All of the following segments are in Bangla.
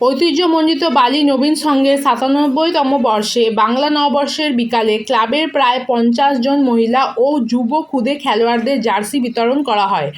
ঐতিহ্যমণ্ডিত বালি নবীন সঙ্গের সাতানব্বইতম বর্ষে বাংলা নববর্ষের বিকালে ক্লাবের প্রায় পঞ্চাশ জন মহিলা ও যুব খুদে খেলোয়াড়দের জার্সি বিতরণ করা হয়।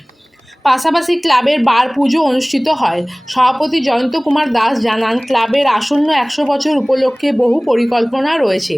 পাশাপাশি ক্লাবের বার পুজো অনুষ্ঠিত হয়। সভাপতি জয়ন্ত কুমার দাস জানান, ক্লাবের আসন্ন একশো বছর উপলক্ষে বহু পরিকল্পনা রয়েছে।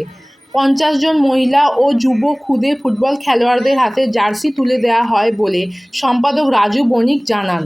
পঞ্চাশ জন মহিলা ও যুব খুদে ফুটবল খেলোয়াড়দের হাতে জার্সি তুলে দেওয়া হয় বলে সম্পাদক রাজু বণিক জানান।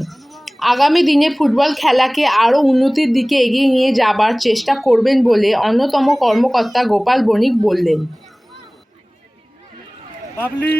আগামী দিনে ফুটবল খেলাকে আরও উন্নতির দিকে এগিয়ে নিয়ে যাবার চেষ্টা করবেন বলে অন্যতম কর্মকর্তা গোপাল বণিক বললেন। বাবলি,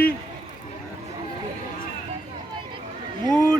মুন।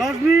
রশ্মি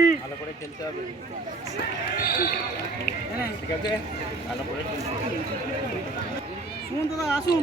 শুনুন দাদা, আসুন।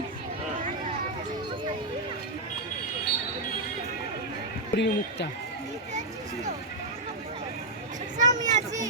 আমি আছি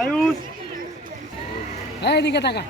আয়ুষ। হ্যাঁ এদিকে তাকা।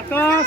আকাশ।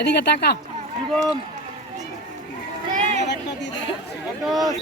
এদিকে তাকা। আকাশ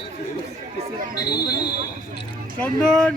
চন্দন।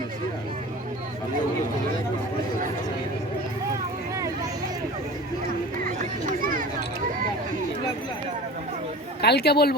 কালকে বলব।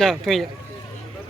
না তুমি যাও।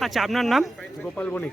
আচ্ছা আপনার নাম? গোপাল বণিক।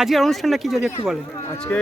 আজকের অনুষ্ঠানটা কি যদি একটু বলেন। আজকে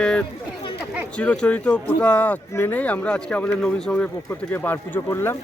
চিরচরিত প্রথা মেনেই আমরা আজকে আমাদের নবীন সংঘের পক্ষ থেকে বার পুজো করলাম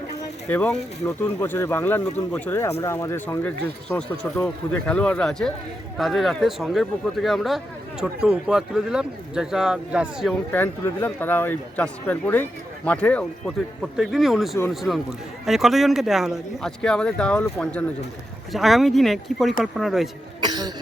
এবং নতুন বছরে বাংলার নতুন বছরে আমরা আমাদের সঙ্গের যে সমস্ত ছোট ক্ষুদে খেলোয়াড়রা আছে তাদের হাতে সংঘের পক্ষ থেকে আমরা ছোট্ট উপহার তুলে দিলাম যেটা জার্সি এবং প্যান্ট তুলে দিলাম তারা ওই জার্সি প্যান্ট পরেই মাঠে প্রতি- প্রত্যেক দিনই অনুশী- অনুশীলন করবে। আচ্ছা কতজনকে দেওয়া হলো আজকে? আজকে আমাদের দেওয়া হলো পঞ্চান্ন জনকে। আচ্ছা আগামী দিনে কি পরিকল্পনা রয়েছে?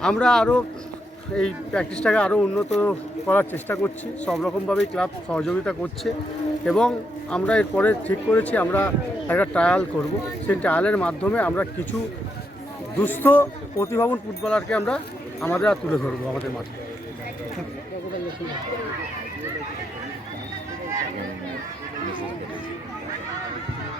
আমরা আরও এই প্র্যাকটিসটাকে আরও উন্নত করার চেষ্টা করছি। সব রকমভাবেই ক্লাব সহযোগিতা করছে এবং আমরা এরপরে ঠিক করেছি, আমরা একটা ট্রায়াল করব। সেই ট্রায়ালের মাধ্যমে আমরা কিছু দুস্থ প্রতিভাবন ফুটবলারকে আমরা আমাদের আর তুলে ধরবো আমাদের মাঠে।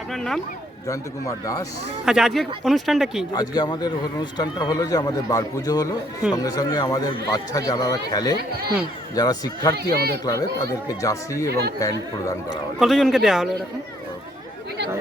আপনার নাম? জয়ন্ত কুমার দাস। আচ্ছা আজকে অনুষ্ঠানটা কি? আজকে আমাদের অনুষ্ঠানটা হলো যে আমাদের বার পুজো হলো। সঙ্গে সঙ্গে আমাদের বাচ্চা যারা খেলে যারা শিক্ষার্থী আমাদের ক্লাবে তাদেরকে জার্সি এবং প্যান্ট প্রদান করা হলো। কতজনকে দেওয়া হলো এরকম?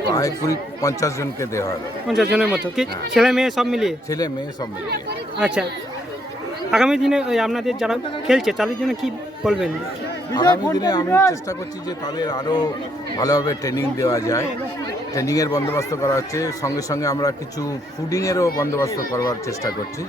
প্রায় কুড়ি পঞ্চাশ জনকে দেওয়া হলো। পঞ্চাশ জনের মতো। কি ছেলে মেয়ে সব মিলিয়ে? ছেলে মেয়ে সব মিলিয়ে। আচ্ছা আগামী দিনে ওই আপনাদের যারা খেলছে তাদের জন্য কি বলবেন? আগামী দিনে আমি চেষ্টা করছি যে তাদের আরও ভালোভাবে ট্রেনিং দেওয়া যায়। ট্রেনিংয়ের বন্দোবস্ত করা হচ্ছে। সঙ্গে সঙ্গে আমরা কিছু ফুডিংয়েরও বন্দোবস্ত করবার চেষ্টা করছি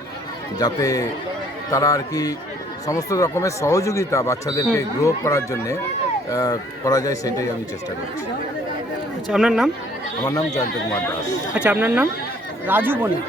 যাতে তারা আর কি সমস্ত রকমের সহযোগিতা বাচ্চাদেরকে গ্রো করার জন্যে করা যায় সেটাই আমি চেষ্টা করছি। আচ্ছা আপনার নাম? আমার নাম জয়ন্ত কুমার দাস। আচ্ছা আপনার নাম? রাজু বণিক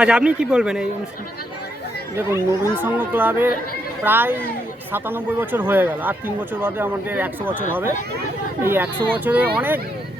আচ্ছা আপনি কি বলবেন এই অনুষ্ঠান? দেখুন, নবীন সংঘ ক্লাবের প্রায় সাতানব্বই বছর হয়ে গেল, আর তিন বছর বাদে আমাদের একশো বছর হবে। এই একশো বছরে অনেক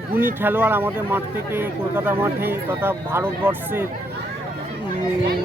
গুণী খেলোয়াড় আমাদের মাঠ থেকে কলকাতা মাঠে তথা ভারতবর্ষের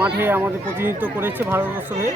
মাঠে আমাদের প্রতিনিধিত্ব করেছে ভারতবর্ষ হয়ে।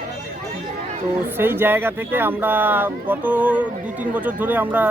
তো সেই জায়গা থেকে আমরা গত দু তিন বছর ধরে আমরা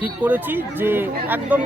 ঠিক করেছি যে একদম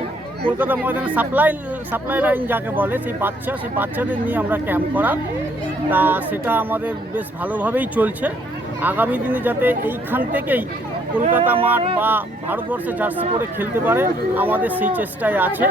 কলকাতা ময়দানে সাপ্লাই সাপ্লাই লাইন যাকে বলে সেই বাচ্চা সেই বাচ্চাদের নিয়ে আমরা ক্যাম্প করা। তা সেটা আমাদের বেশ ভালোভাবেই চলছে। আগামী দিনে যাতে এইখান থেকেই কলকাতা মাঠ বা ভারতবর্ষে জার্সি করে খেলতে পারে আমাদের সেই চেষ্টায় আছে।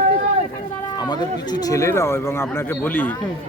আমাদের কিছু ছেলেরাও এবং আপনাকে বলি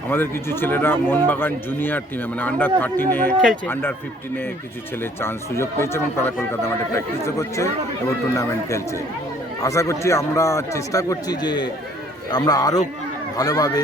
আমাদের কিছু ছেলেরা মোহনবাগান জুনিয়র টিমে মানে আন্ডার থার্টিনে আন্ডার ফিফটিনে কিছু ছেলে চান্স সুযোগ পেয়েছে এবং তারা কলকাতা মাঠে প্র্যাকটিসও করছে এবং টুর্নামেন্ট খেলছে। আশা করছি আমরা চেষ্টা করছি যে আমরা আরও ভালোভাবে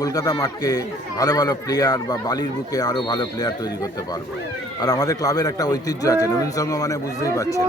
কলকাতা মাঠকে ভালো ভালো প্লেয়ার বা বালির বুকে আরও ভালো প্লেয়ার তৈরি করতে পারব। আর আমাদের ক্লাবের একটা ঐতিহ্য আছে নবীন সংঘ মানে বুঝতেই পারছেন।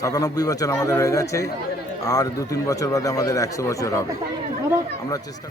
সাতানব্বই বছর আমাদের হয়ে গেছে, আর দু তিন বছর বাদে আমাদের একশো বছর হবে। আমরা চেষ্টা